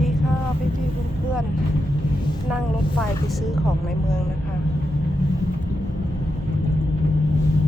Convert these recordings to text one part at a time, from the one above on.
ดีค่ะพี่พี่เพื่อนๆนั่งรถไฟไปซื้อของในเมืองนะคะ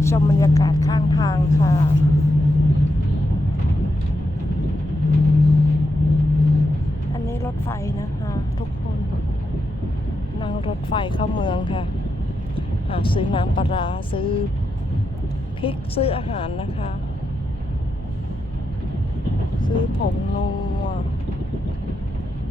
ชมบรรยากาศข้างทางค่ะอันนี้รถไฟนะคะ ทุกคนนั่งรถไฟเข้าเมืองค่ะหาซื้อน้ำปลาซื้อพริกซื้ออาหารนะคะ ซื้อผงนัว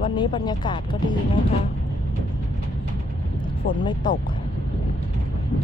วันนี้บรรยากาศก็ดีนะคะ ฝนไม่ตก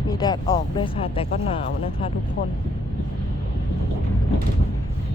มีแดดออกด้วยค่ะ แต่ก็หนาวนะคะทุกคน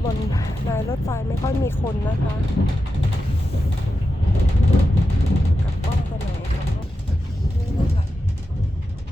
บนในรถไฟไม่ค่อยมีคนนะคะกลับกล้องไปไหนกลับกล้องนี่นะคะ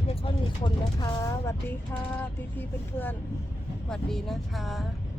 ไม่ค่อยมีคนนะคะสวัสดีค่ะ พี่พี่ๆเพื่อนๆสวัสดีนะคะ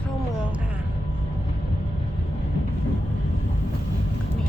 เข้าเมืองค่ะก็มี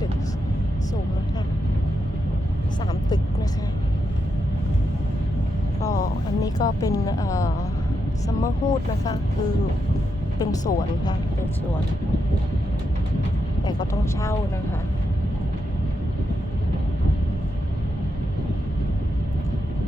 ตึกสูงนะคะสามตึกนะคะก็อันนี้ก็เป็นเอ่อซัมเมอร์ฮูดนะคะ คือเป็นสวนค่ะ เป็นสวน แต่ก็ต้องเช่านะคะ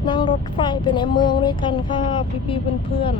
นั่งร ถไฟไปในเมืองด้วยกันค่ะ พี่ๆเพื่อน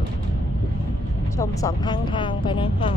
ๆชมสองข้างทางไปนะคะ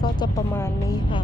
ก็จะประมาณนี้ค่ะ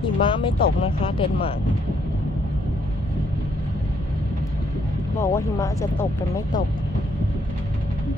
หิมะไม่ตกนะคะ เดนมาร์กบอกว่าหิมะจะตกแต่ไม่ตก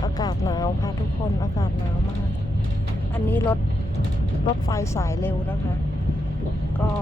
อากาศหนาวค่ะทุกคนอากาศหนาวมาก อันนี้รถรถไฟสายเร็วนะคะ ก็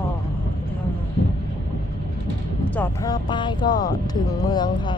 จอดห้าป้ายก็ถึงเมืองค่ะ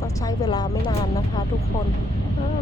ก็ใช้เวลาไม่นานนะคะทุกคน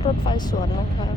รถไฟสวนนะคะ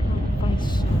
รถไฟสวน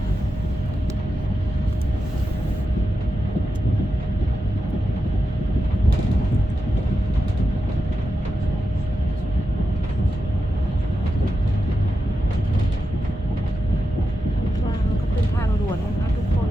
ทางก็เป็นทางด่วนนะคะทุกคน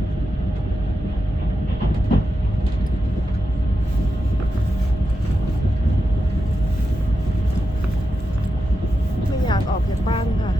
ไม่อยากออกจากบ้านค่ะ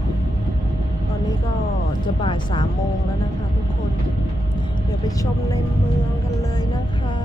ตอนนี้ก็จะบ่ายสามโมงแล้วนะคะทุกคน เดี๋ยวไปชมในเมืองกันเลยนะคะ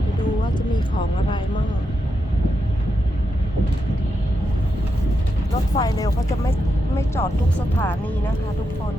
ไปดูว่าจะมีของอะไรมั่ง รถไฟ เขาจะไม่ไม่จอดทุกสถานีนะคะ ทุกคน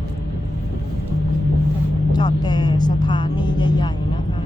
จอดแต่สถานีใหญ่ ๆ นะคะ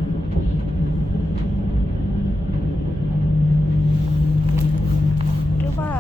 หรือว่า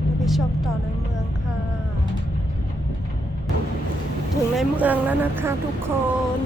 เดี๋ยวไปชมต่อในเมืองค่ะ ถึงในเมืองแล้วนะคะทุกคน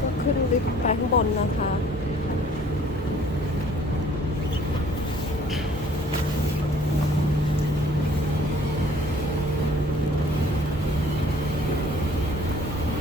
ก็ขึ้นลิฟต์ไปข้างบนนะคะ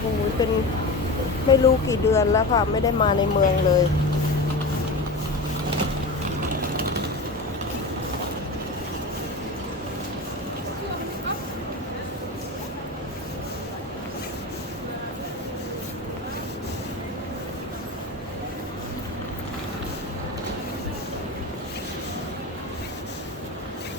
โอ้ย เป็นไม่รู้กี่เดือนแล้วค่ะ ไม่ได้มาในเมืองเลย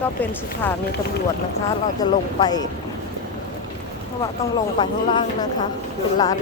ก็เป็นสถานีตำรวจนะคะ เราจะลงไป เพราะว่าต้องลงไปข้างล่างนะคะ เป็นร้าน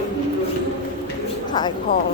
ขายของ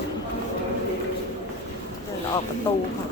เดินออกประตูค่ะ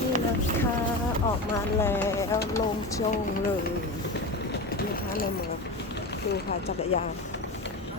นี่นะคะออกมาแล้วลงโจงเลยนะคะในเมืองดูค่ะจักรยาน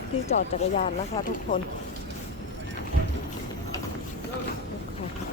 ที่จอดจักรยานนะคะทุกคนค่ะ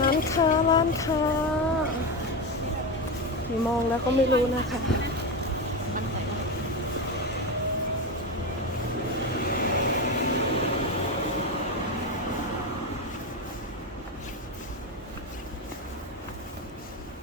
ร้านค้าร้านค้ากี่โมงแล้วก็ไม่รู้นะคะ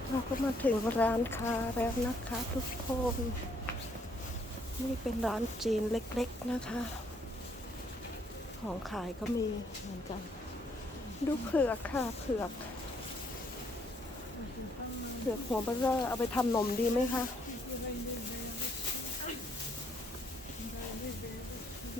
เราก็มาถึงร้านค้าแล้วนะคะทุกคนนี่เป็นร้านจีนเล็กๆนะคะ ของขายก็มีเหมือนกัน ดูเผือกค่ะเผือก เผือกหัวเบลเลอร์เอาไปทำนมดีไหมคะ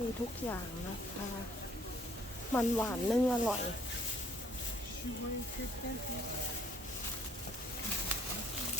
มีทุกอย่างนะคะ มันหวานนึ่งอร่อย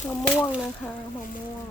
มะม่วงนะคะมะม่วง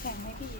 แข็งไหมพี่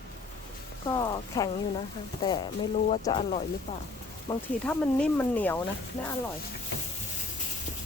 ก็แข็งอยู่นะคะ แต่ไม่รู้ว่าจะอร่อยหรือเปล่า บางทีถ้ามันนิ่มมันเหนียวนะไม่อร่อย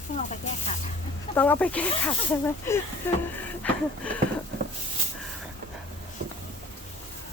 ต้องเอาไปแก้ขัด ต้องเอาไปแก้ขัดใช่ไหม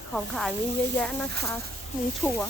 ของขายมีเยอะแยะนะคะ มีถั่ว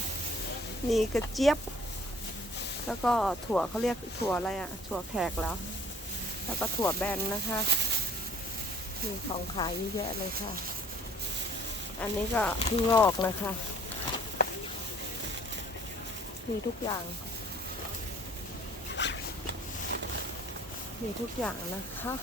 มีกระเจี๊ยบ แล้วก็ถั่วเขาเรียกถั่วอะไรอะถั่วแขกแล้ว แล้วก็ถั่วแบนนะคะ มีของขายเยอะแยะเลยค่ะ อันนี้ก็พี่งอกนะคะ มีทุกอย่าง มีทุกอย่างนะคะ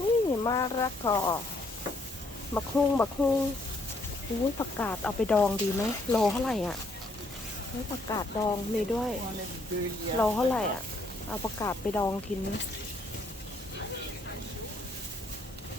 นี่มาระกอบักฮุงบักฮุงอุ้ยผักกาดเอาไปดองดีไหมโลเท่าไหร่อะเฮ้ยผักกาดดองมีด้วยโลเท่าไหร่อะ เอาผักกาดไปดองกินไหม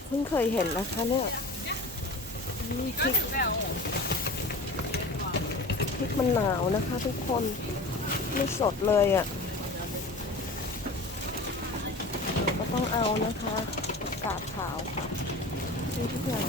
เพิ่งเคยเห็นนะคะเนี่ยนี่พริกพริกมันหนาวนะคะทุกคนไม่สดเลยอะ ก็ ต้องเอานะคะกาดขาวค่ะนี่ทุกอย่าง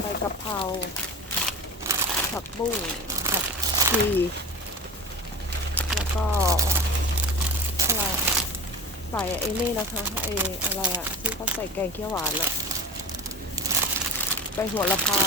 ใบกะเพราผักบุ้งผักชีแล้วก็อะไรใส่ไอ้นี่นะคะไอ้อะไรอะที่เขาใส่แกงเขียวหวานอะใบหัวละพา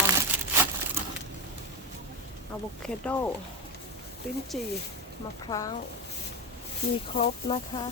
อะโวคาโดลิ้นจี่มะพร้าว มีครบนะคะ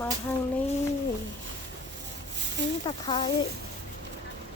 มาทางนี้ นี่ตะไคร้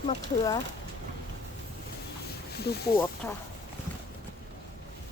มะเขือ ดูบวบค่ะ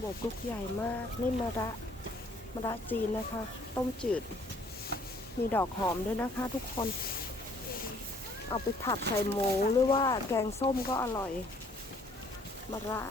บวบลูกใหญ่มาก นี่มะระมะระจีนนะคะ ต้มจืด มีดอกหอมด้วยนะคะทุกคน เอาไปผัดใส่หมูหรือว่าแกงส้มก็อร่อยมะระ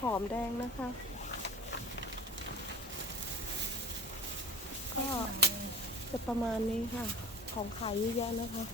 หอมแดงนะคะ ก็จะประมาณนี้ค่ะ ของขายเยอะแยะนะคะ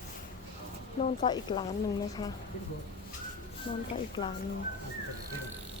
โน่นก็อีกร้านหนึ่งนะคะโน่นก็อีกร้านหนึง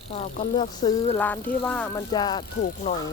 เราก็เลือกซื้อร้านที่ว่ามันจะถูกหน่อย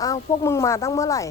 อ้าวพวกมึงมาตั้งเมื่อไหร่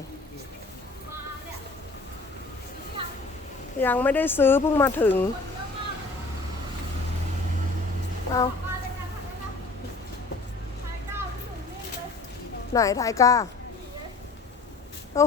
ยังไม่ได้ซื้อเพิ่งมาถึงเอาไหนไทยก้า เอา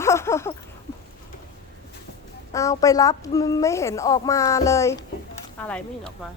เอาไปรับไม่เห็นออกมาเลย อะไรไม่เห็นออกมา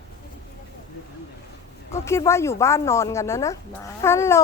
ก็คิดว่าอยู่บ้านนอนกันนะนะ ฮัลโหล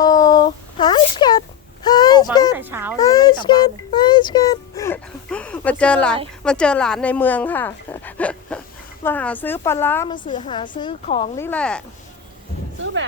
Hi Scat Hi ออกมาตั้ง Scat แต่เช้าเลย Hi ไม่กลับบ้าน Scat เลย Hi Scat มาเจอหลานมาเจอหลานในเมืองค่ะ มาหาซื้อปลาร้ามาซื้อหาซื้อของนี่แหละ ซื้อไหม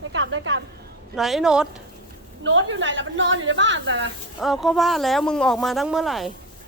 ไปกลับด้วยกัน ไหนไอ้โน้ต โน้ตอยู่ไหนล่ะมันนอนอยู่ในบ้านแต่เออก็ว่าแล้วมึงออกมาตั้งเมื่อไหร่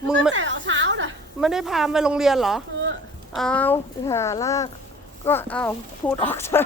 มึงตั้ไม่งแต่เช้าน่ะไม่ได้พาไปโรงเรียนเหรอ เออเอาหาลาก ก็เอาพูดออกใช่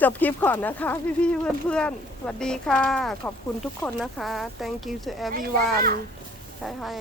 จบคลิปก่อนนะคะ พี่ๆเพื่อนๆ สวัสดีค่ะ ขอบคุณทุกคนนะคะ thank you to everyone ใช่